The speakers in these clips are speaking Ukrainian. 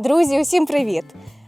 Друзі, усім привіт!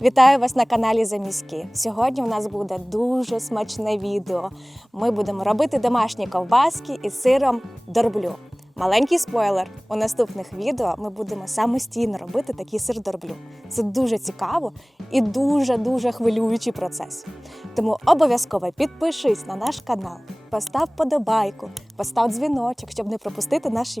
Вітаю вас на каналі Заміські. Сьогодні у нас буде дуже смачне відео. Ми будемо робити домашні ковбаски із сиром дорблю. Маленький спойлер: у наступних відео ми будемо самостійно робити такий сир дорблю. Це дуже цікаво і дуже дуже хвилюючий процес. Тому обов'язково підпишись на наш канал, постав подобайку, постав дзвіночок, щоб не пропустити наші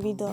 відео.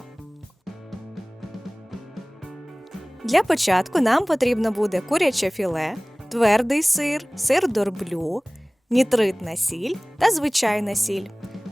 Для початку нам потрібно буде куряче філе, твердий сир, сир дорблю, нітритна сіль та звичайна сіль.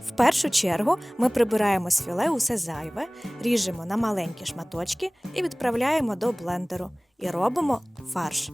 В першу чергу ми прибираємо з філе усе зайве, ріжемо на маленькі шматочки і відправляємо до блендеру і робимо фарш.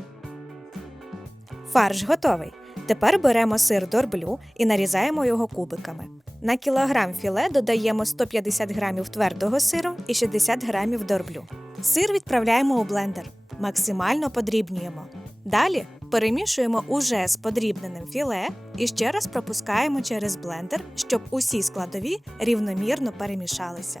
Фарш готовий. Тепер беремо сир дорблю і нарізаємо його кубиками. На кілограм філе додаємо 150 грамів твердого сиру і 60 грамів дорблю. Сир відправляємо у блендер. Максимально подрібнюємо. Далі перемішуємо уже з подрібненим філе і ще раз пропускаємо через блендер, щоб усі складові рівномірно перемішалися.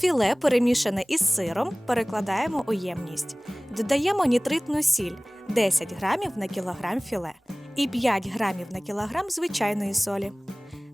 Філе, перемішане із сиром, перекладаємо у ємність. Додаємо нітритну сіль 10 грамів на кілограм філе і 5 грамів на кілограм звичайної солі.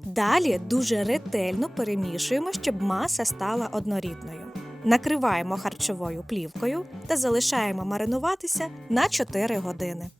Далі дуже ретельно перемішуємо, щоб маса стала однорідною. Накриваємо харчовою плівкою та залишаємо маринуватися на 4 години.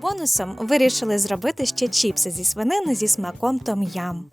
Бонусом вирішили зробити ще чіпси зі свинини зі смаком том-ям.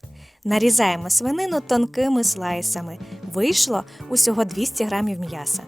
Нарізаємо свинину тонкими слайсами. Вийшло усього 200 грамів м'яса.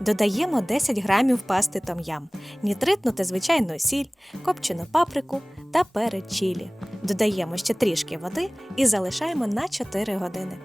Додаємо 10 грамів пасти том-ям, нітритну та звичайну сіль, копчену паприку та перець чілі. Додаємо ще трішки води і залишаємо на 4 години.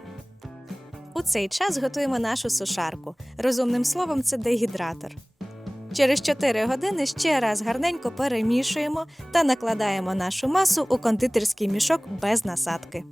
У цей час готуємо нашу сушарку. Розумним словом, це дегідратор. Через 4 години ще раз гарненько перемішуємо та накладаємо нашу масу у кондитерський мішок без насадки.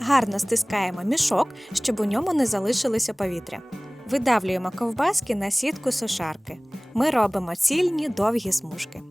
Гарно стискаємо мішок, щоб у ньому не залишилося повітря. Видавлюємо ковбаски на сітку сушарки. Ми робимо цільні довгі смужки.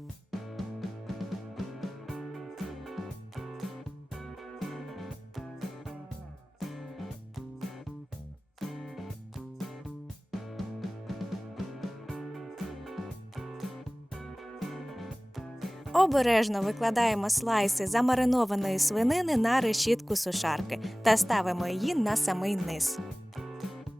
Обережно викладаємо слайси замаринованої свинини на решітку сушарки та ставимо її на самий низ.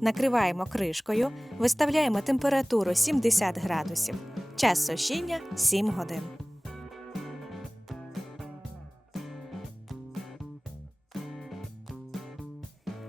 Накриваємо кришкою, виставляємо температуру 70 градусів. Час сушіння 7 годин.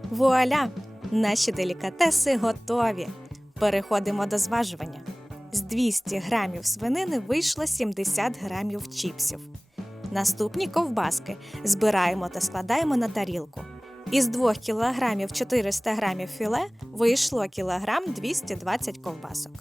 Вуаля! Наші делікатеси готові. Переходимо до зважування. З 200 грамів свинини вийшло 70 грамів чіпсів. Наступні ковбаски збираємо та складаємо на тарілку. Із 2 кілограмів 400 грамів філе вийшло кілограм 220 ковбасок.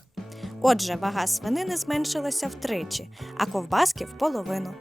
Отже, вага свинини зменшилася втричі, а ковбаски в половину.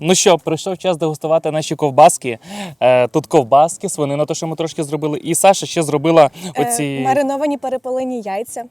Ну що, прийшов час дегустувати наші ковбаски. Е, тут ковбаски, свинина, то що ми трошки зробили. І Саша ще зробила оці Е, мариновані перепелені яйця.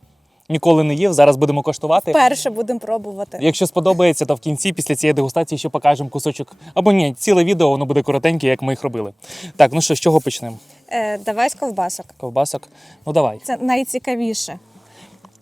ніколи не їв. Зараз будемо коштувати. Перше будемо пробувати. Якщо сподобається, то в кінці після цієї дегустації ще покажемо кусочок. Або ні, ціле відео воно буде коротеньке, як ми їх робили. Так, ну що, з чого почнемо? Е, давай з ковбасок. Ковбасок. Ну давай. Це найцікавіше.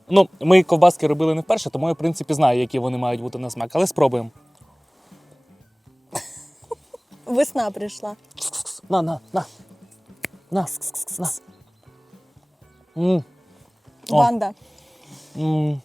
Ну, ми ковбаски робили не вперше, тому я, в принципі, знаю, які вони мають бути на смак, але спробуємо. Весна прийшла. На, на, на. На. на. М, О. Банда. м.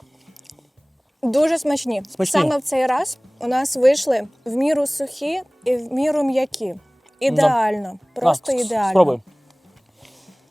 Дуже смачні. Смачні. Саме в цей раз у нас вийшли в міру сухі і в міру м'які. Ідеально. Просто На, ідеально. Спробуй.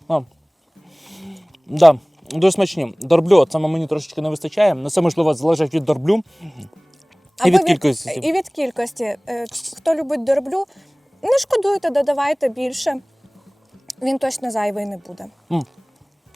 А. Да, дуже смачні. Дорблю, от саме мені трошечки не вистачає. але це можливо залежить від дорблю. І Або від кількості. І від кількості. Е, Хто любить дорблю, не шкодуйте, додавайте більше. Він точно зайвий не буде.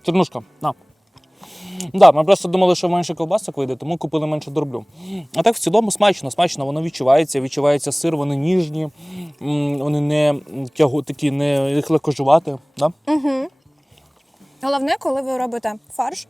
Тернушка, на. Да, ми просто думали, що менше ковбасок вийде, тому купили менше дорблю. А так в цілому смачно, смачно, воно відчувається, відчувається сир, вони ніжні, вони не тягу, такі, не їх легко жувати. Да? Угу. Головне, коли ви робите фарш,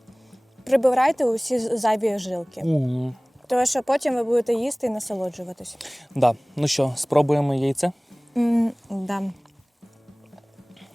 прибирайте усі зайві жилки. Угу. Тому що потім ви будете їсти і насолоджуватись. Да. Ну що, спробуємо яйце? м да.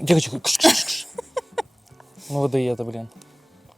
Тихо, тихо. Кш, кш, кш. Ну, ви даєте, блін.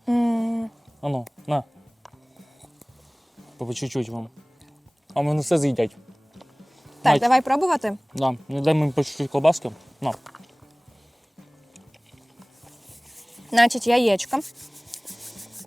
м А ну, на. По чуть-чуть вам. А вони все з'їдять. Так, Мать. давай пробувати. Да. Не дай мені по чуть-чуть колбаски. На. Значить, яєчка.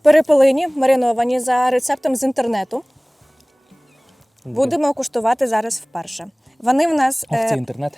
Перепелині, мариновані за рецептом з інтернету. Будемо куштувати зараз вперше. Вони в нас Ох, е, це інтернет.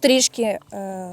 трішки е,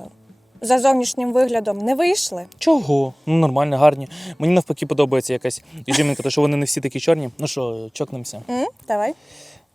за зовнішнім виглядом не вийшли. Чого? Ну, нормально, гарні. Мені навпаки подобається якась іжимінка, тому що вони не всі такі чорні. Ну що, чокнемося. М? Давай.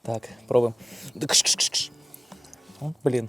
Так, пробуємо. О, блін.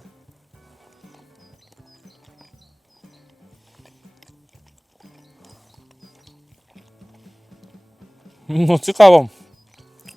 Ну, цікаво.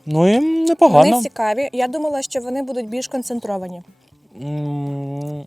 Ну і непогано. Вони цікаві. Я думала, що вони будуть більш концентровані. М,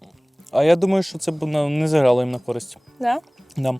А я думаю, що це б на- не заграло їм на користь. Да? Да.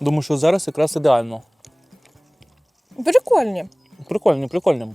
Думаю, що зараз якраз ідеально. Прикольні. Прикольно, прикольно.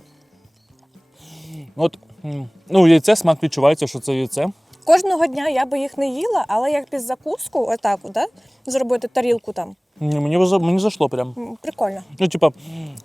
От, м, ну, яйце, смак відчувається, що це яйце. Кожного дня я би їх не їла, але як під закуску, отак, да? зробити тарілку там. Ні, Мені, за- мені зайшло прям. м, Прикольно. Ну, типа,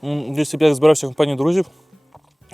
м, якщо б я збирався в компанію друзів,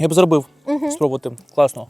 я б зробив спробувати. Класно.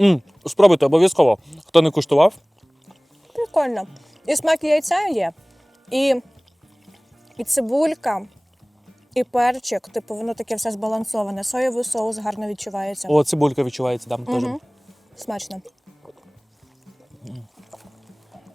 М, спробуйте обов'язково. Хто не куштував, Прикольно. І смак яйця є, і, і цибулька, і перчик. Типу, воно таке все збалансоване. Соєвий соус гарно відчувається. о, цибулька відчувається там теж. Мгм. Смачно.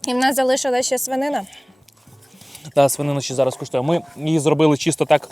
І в нас залишилася ще свинина. Та свинину ще зараз куштуємо. Ми її зробили чисто так.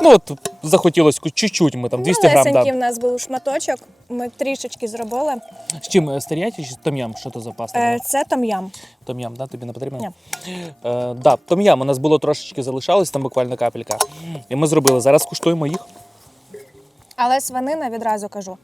Ну, от захотілося чуть-чуть, ми там 200 грам. Малесенький Да. в нас був шматочок. Ми трішечки зробили. З чим е, чи том'ям? Що це за паста? Е, це том'ям. Том'ям, да? тобі не потрібно? Ні. Е, да, том'ям у нас було трошечки залишалось, там буквально капелька. І ми зробили. Зараз куштуємо їх. Але свинина, відразу кажу,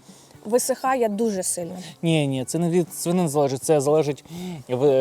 висихає дуже сильно. Ні, ні, це не від свинин залежить. Це залежить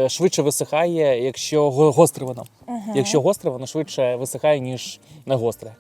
швидше висихає, якщо го- гостре воно. Якщо гостре, воно швидше висихає, ніж не гостре.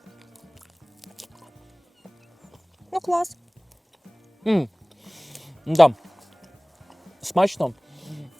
Ну, клас. м Да. Смачно,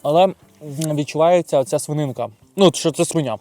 але відчувається оця свининка. Ну, що це свиня.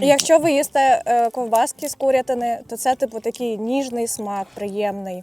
Якщо ви їсте е, ковбаски з курятини, то це типу такий ніжний смак, приємний.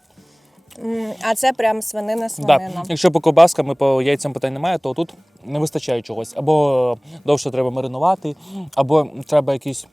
А це прям свинина свинина. Да. Якщо по ковбаскам і по яйцям питань немає, то тут не вистачає чогось. Або довше треба маринувати, або треба якийсь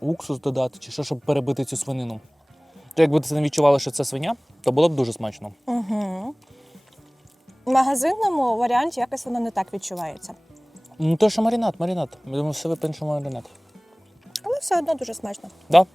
уксус додати, чи що, щоб перебити цю свинину. То якби ти не відчувала, що це свиня, то було б дуже смачно. Угу. В магазинному варіанті якось воно не так відчувається. Ну то що маринад, маринад. Я думаю, все випенше маринад. Але все одно дуже смачно. Да?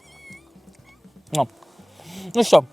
Ну. ну що,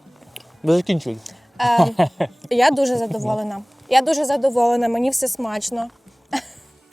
закінчуй. Е, я дуже задоволена. Я дуже задоволена, мені все смачно.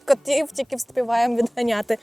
Котів тільки вспіваємо відганяти.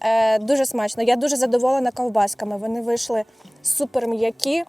Е, дуже смачно. Я дуже задоволена ковбасками. Вони вийшли супер м'які,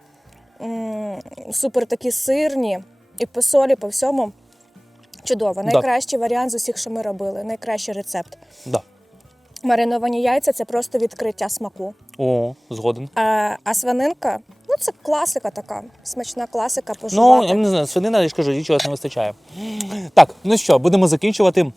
супер такі сирні і по солі, по всьому. Чудово. Найкращий варіант з усіх, що ми робили. Найкращий рецепт. Да. Мариновані яйця це просто відкриття смаку. О, згоден. А, а свининка це класика така, смачна класика Ну, я не знаю, свинина, я ж кажу, їй чогось не вистачає. Так, ну що, будемо закінчувати.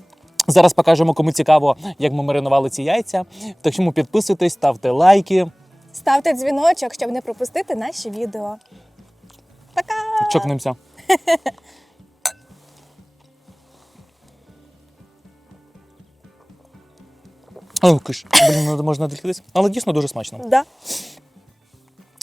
Зараз покажемо, кому цікаво, як ми маринували ці яйця. Так чому підписуйтесь, ставте лайки, Ставте дзвіночок, щоб не пропустити наші відео. Пока! чокнемося. О, киш. Блін, ну, можна відхилитись. Але дійсно дуже смачно. Да.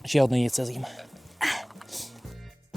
Ще одне яйце з'їм.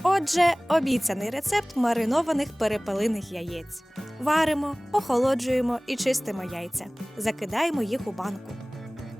Отже, обіцяний рецепт маринованих перепелиних яєць. Варимо, охолоджуємо і чистимо яйця. Закидаємо їх у банку.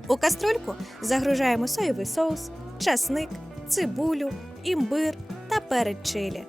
У каструльку загружаємо соєвий соус, часник, цибулю, імбир та перець чилі.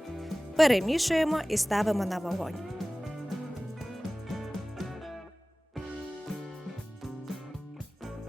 Перемішуємо і ставимо на вогонь.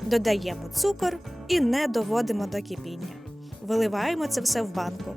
Додаємо цукор і не доводимо до кипіння. Виливаємо це все в банку.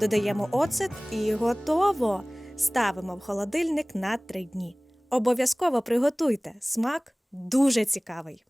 Додаємо оцет і готово. Ставимо в холодильник на 3 дні. Обов'язково приготуйте. Смак дуже цікавий.